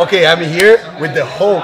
Okay, I'm here with the Hulk,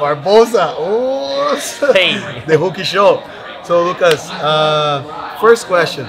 Barbosa. Oh, Hey. the Hulky Show. So, Lucas, uh, first question.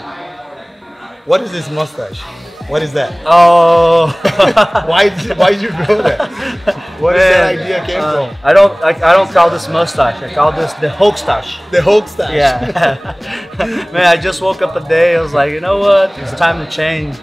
What is this mustache? What is that? Oh. Why did, why did you grow that? Where did that idea came uh, from? I don't. I, I don't call this mustache. I call this the Hulk stash. The Hulk stash. Yeah. Man, I just woke up a day. I was like, you know what? It's time to change.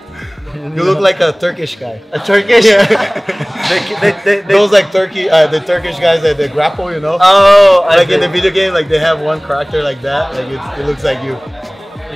You look like a Turkish guy. a Turkish. they, they, they, they, Those like Turkey, uh, the Turkish guys that they grapple, you know. oh, I like in the video game, like they have one character like that. Like it's, it looks like you.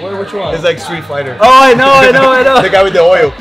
What, which one? It's like Street Fighter. oh, I know, I know, I know. the guy with the oil.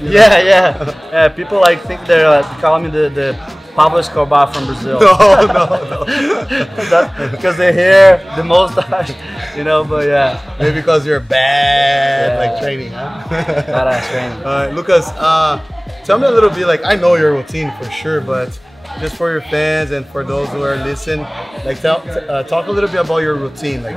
yeah, yeah, yeah. People like think they're uh, they call me the the Pablo Escobar from Brazil. No, no, no. Because they hair, the mustache, you know. But yeah, Maybe because you're bad, Yeah. like training, huh? badass training. All right, Lucas, uh, tell me a little bit. Like I know your routine for sure, but just for your fans and for those who are listening, like tell, uh, talk a little bit about your routine. Like,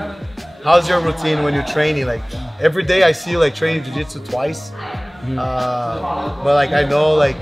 how's your routine when you're training? Like every day, I see you like training jiu-jitsu twice. Uh, but like I know like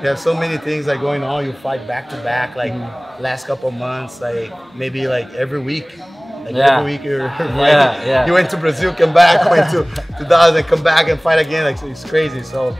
you have so many things like going on. You fight back to back like last couple months, like maybe like every week. Like Yeah. every week you're fighting. Yeah, yeah. You went to Brazil, come back, went to, to Dallas and come back and fight again. Like it's crazy. So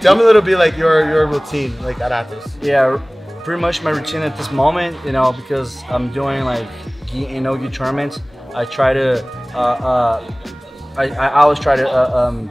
tell me a little bit like your your routine, like at Atos. Yeah, pretty much my routine at this moment, you know, because I'm doing like gi and no gi tournaments. I try to, uh, uh, I, I always try to uh, um,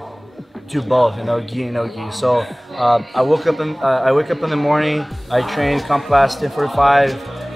do both, you know, gi and no gi. So uh, I woke up in, uh, I wake up in the morning. I train comp class 10:45.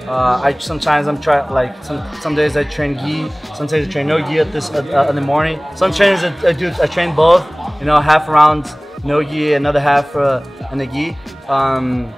Uh, I sometimes I'm try like some some days I train gi, sometimes I train no gi at this uh, in the morning. Some trainers I, I do I train both, you know, half around no gi, another half uh, in the gi. Um,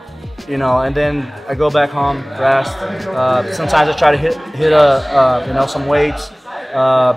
you know, and then I go back home, rest. Uh, sometimes I try to hit hit a uh, you know some weights, uh,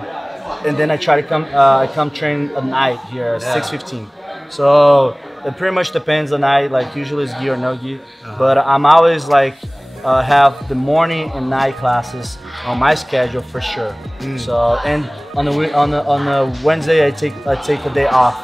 and then I try to come uh, I come train at night here Yeah. six fifteen. So it pretty much depends on night. Like usually it's gi or no gi, but I'm always like uh, have the morning and night classes on my schedule for sure. So and on the on the on the Wednesday I take I take a day off.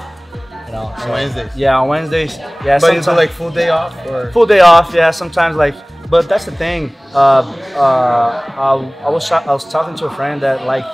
You know, so- Wednesdays? Yeah, on Wednesdays. Yeah, But do sometimes- like full day off or full day off yeah sometimes like but that's the thing uh, uh, I, I was I was talking to a friend that like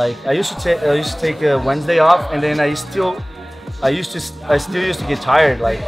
like I used to take I used to take a Wednesday off and then I still I used to I still used to get tired like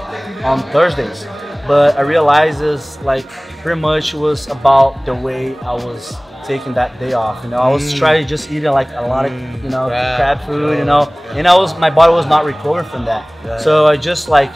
on Thursdays. But I realized is like pretty much was about the way I was taking that day off you know? I was trying to just eating like a lot of you know crab food you know? And I was my body was not recovering from that. Yeah. so I just like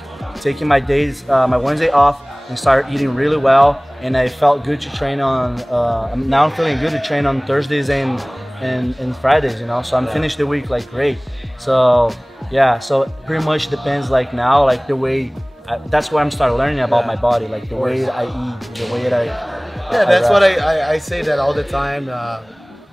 taking my days, uh, my Wednesday off, and started eating really well. And I felt good to train on. Uh, now I'm feeling good to train on Thursdays and and, and Fridays. You know, so I'm finished the week like great. So yeah, so pretty much depends like now like the way. I, that's where I'm starting learning about Yeah. my body, like the way I eat, the way that I. yeah, that's what I, I, I say that all the time. Uh,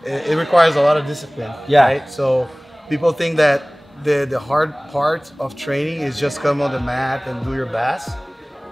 it, it requires a lot of discipline. Yeah. Right. So people think that the the hard part of training is just come on the mat and do your best,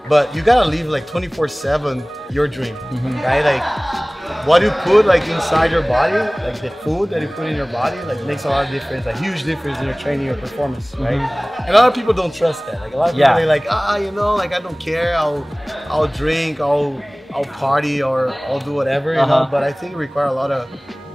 but you gotta leave like 24/7 your dream, Mm-hmm. right? Like what you put like inside your body, like the food that you put in your body, like makes a lot of difference, a huge difference in your training, your performance, right? And a lot of people don't trust that. Like a lot of people Mm-hmm. Yeah. they like, ah, you know, like I don't care. I'll I'll drink, I'll I'll party or I'll do whatever, you know. Uh-huh. But I think it require a lot of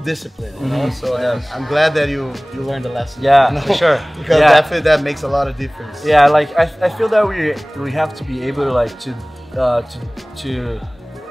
discipline, you know. So It I'm. Glad that you you learned the lesson. Yeah, you know? for sure. because Yeah. definitely that makes a lot of difference. Yeah, like I, I feel that we we have to be able to like to uh, to to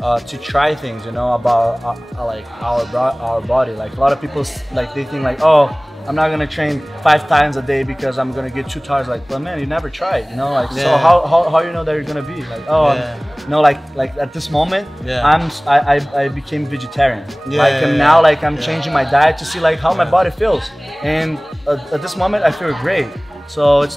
uh, to try things, you know, about uh, uh, like our our body. Like a lot of people like they think like, oh, I'm not gonna train five times a day because I'm gonna get too tired. Like, but man, you never tried, you know. Like, so how, how how you know that you're gonna be like, oh, I'm- Yeah. you know, like like at this moment, Yeah. I'm I I became vegetarian. Yeah, like yeah, and now like I'm Yeah. changing my diet to see like how my body feels, and uh, at this moment I feel great. So it's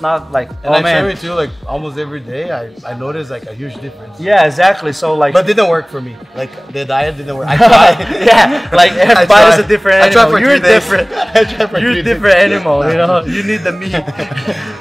not like And oh I man, you like almost every day. I, I noticed like a huge difference. yeah, exactly. So like, But it didn't work for me. Like the diet didn't work. I tried. yeah, like everybody's tried. a different I tried animal. You're different. I tried for You're a different days. animal. You know, you need the meat.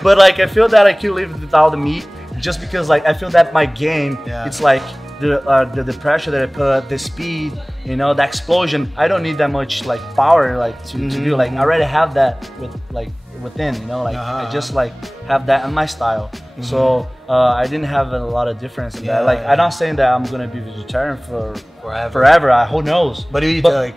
but like, I feel that I can live without the meat just because like I feel that my game, Yeah. it's like the, uh, the the pressure that I put, the speed, you know, the explosion. I don't need that much like power like to, to do. Like I already have that with like within. You know, like Uh-huh. I just like have that in my style. So uh, I didn't have a lot of difference in Mm-hmm. Yeah, that. Like yeah. I'm not saying that I'm gonna be vegetarian for Forever. forever. I, who knows? But you eat But- like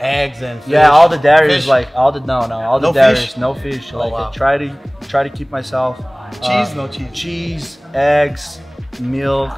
eggs and fish. Yeah, all the dairy is like all the no no all the No dairy is no fish. Oh, like wow. I try to try to keep myself Cheese? uh, No cheese. cheese, eggs, milk,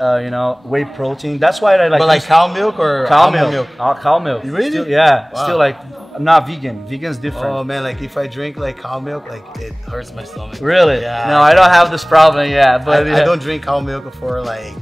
uh, you know, whey protein. That's why I like but like cow milk or cow almond milk. Uh, cow milk. You really? Still- yeah. Wow. Still like I'm not vegan. Vegan's different. Oh man, like if I drink like cow milk, like it hurts my stomach. really? Yeah. No, I don't have this problem yet. But I, yeah. I don't drink cow milk for like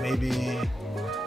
maybe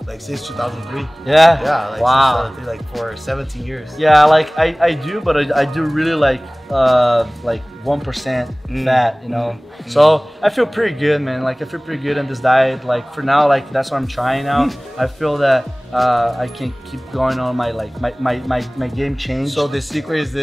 like since 2003. Yeah. Yeah, like wow. 2003, like for 17 years. Yeah, like I, I do, but I, I do really like uh like one percent Mm. fat, you know. Mm. So I feel pretty good, man. Like I feel pretty good on this diet. Like for now, like that's what I'm trying out. I feel that uh, I can keep going on my like my my, my, my game change. So the secret is the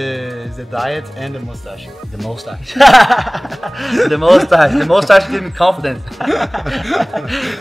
is the diet and the mustache. the mustache, the mustache, the mustache gives me confidence.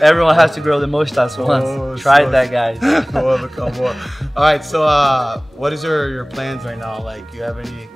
Everyone has to grow the mustache once. Oh, Try so- that, guys. Go become more. All right. So, uh, what is your your plans right now? Like, you have any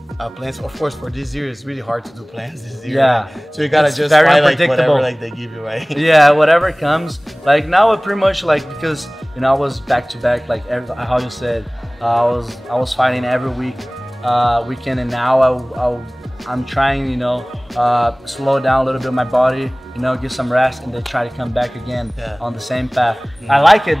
uh, plans? Of course, for this year, it's really hard to do plans this year. Yeah. So you gotta It's just very buy like whatever like they give you, right? yeah, whatever comes. Like now, I pretty much like because you know I was back to back, like every, how you said, uh, I was I was fighting every week, uh, weekend, and now I, I I'm trying, you know, uh, slow down a little bit my body, you know, get some rest, and then try to come back again Yeah. on the same path. I like it.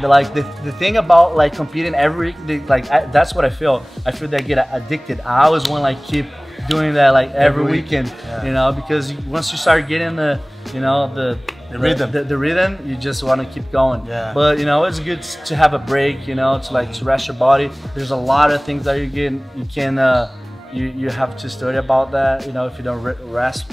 Like the, the thing about like competing every the- like I, that's what I feel. I feel that I get addicted. I always want to like keep doing that like every, Every week. weekend, Yeah. you know, because once you start getting the, you know, the The rhythm. the, the rhythm, you just want to keep going. Yeah. But you know, it's good to have a break. You know, to like to rest your body. There's a lot of things that you can you can uh, you you have to study about that. You know, if you don't rest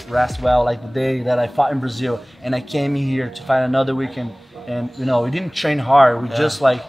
rest well, like the day that I fought in Brazil and I came here to fight another weekend, and you know, we didn't train hard. We Yeah. just like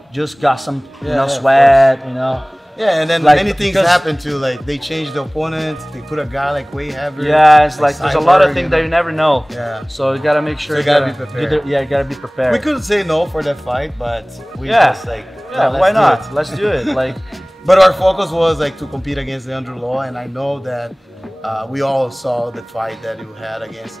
just got some you Yeah, know sweat. You know. Yeah, and then Like, many things happen too. Like they change the opponent. They put a guy like way heavier. Yeah, it's like there's a lot of things that you never know. Yeah. So you gotta make sure So you gotta be prepared. the- yeah, you gotta be prepared. We could say no for that fight, but we Yeah. just like Yeah, no, why do not? it. Let's do it. Like, But our focus was like to compete against Leandro Lo, and I know that uh, we all saw the fight that you had against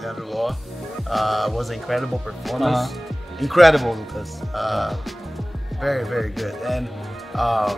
Leandro Lo. Uh, was an incredible performance. Uh-huh. Incredible, Lucas. Uh, very, very good. And uh,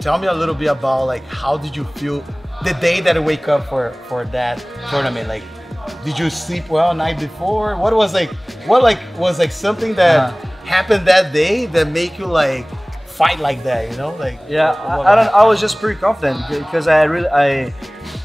tell me a little bit about like how did you feel the day that you wake up for for that tournament? Like, did you sleep well night before? What was like? What like was like something that Uh-huh. happened that day that make you like fight like that? You know, like yeah, I, I don't. I was just pretty confident because I really, I,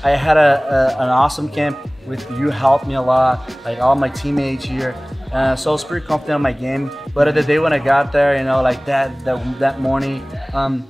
I had a, a an awesome camp with you. Helped me a lot. Like all my teammates here. Uh, so I was pretty confident in my game. But at the day when I got there, you know, like that that, that morning, um,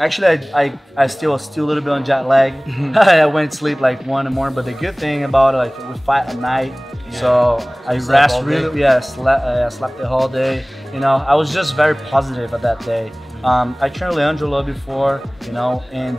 actually I, I, I still was still a little bit on jet lag. I went to sleep like one in the morning. But the good thing about it, like we fight at night, so I rest really. Yeah, slept, uh, slept the whole day. You know, I was just very positive at that day. Um, I trained Leandro before, you know, and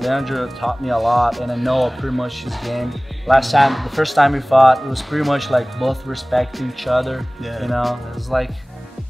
Leandro taught me a lot, and I know pretty much his game. Last time, the first time we fought, it was pretty much like both respecting each other. Yeah. You know, it was like,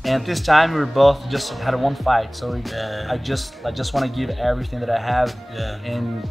and this time we were both just had one fight, so we, Yeah. I just I just want to give everything that I have, Yeah. and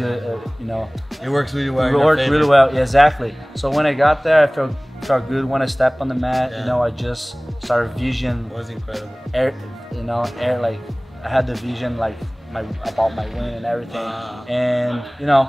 uh, you know, It works really well. it worked really well. Yeah, exactly. So when I got there, I felt felt good when I stepped on the mat. Yeah. You know, I just started vision It was incredible. air, you know, air like I had the vision like my about my win and everything, Wow. and you know,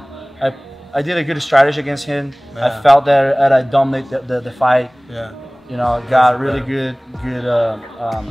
I I did a good strategy against him. Yeah. I felt that, that I dominated the, the, the fight. Yeah. You know, got really good good uh, um,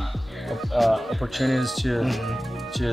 uh, opportunities to Mm-hmm. to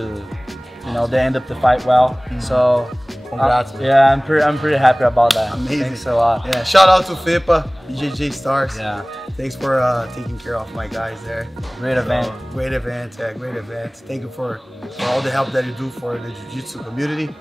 you know they end up the fight well. So. Uh, Congrats, man. yeah, I'm pretty. I'm pretty happy about that. Amazing. Thanks a lot. Yeah. Shout out to FIPA, BJJ Stars. Yeah. Thanks for uh, taking care of my guys there. Great event. So, great event. Yeah, great event. Thank you for, for all the help that you do for the jiu-jitsu community.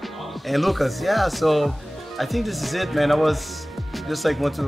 And Lucas, yeah. So I think this is it, man. I was just like want to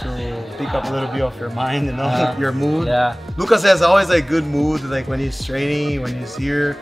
to pick up a little bit of your mind, you know, Uh, your mood. yeah. Lucas has always a good mood, like when he's training, when he's here.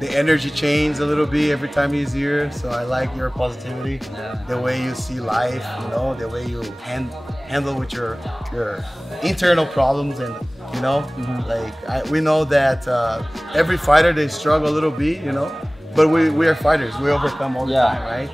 The energy changes a little bit every time he's here, so I like your positivity, Yeah. the way you see life, you know, the way you hand, handle with your your internal problems, and you know, Mm-hmm. like I, we know that uh, every fighter they struggle a little bit, you know, but we, we are fighters. We overcome all the Yeah. time, right?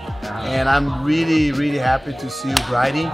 And I'm really, really happy to see you grinding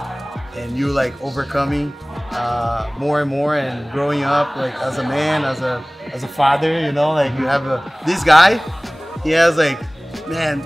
and you like overcoming uh, more and more and growing up like as a man, as a as a father. You know, like you have a this guy. He has like, man,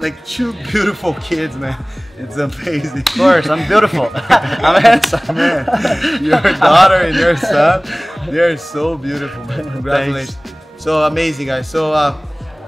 like two beautiful kids, man. It's amazing. Of course, I'm beautiful. I'm handsome. man. Your daughter and your son, they're so beautiful, man. Congratulations. So amazing, guys. So uh,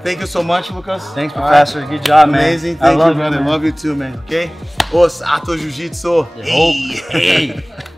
thank you so much, Lucas. Thanks, All right. Professor. Good job, man. Amazing. I Thank love you, brother. man. Love you too, man. Okay? Ô, Sato Jiu-Jitsu. Hey, hey.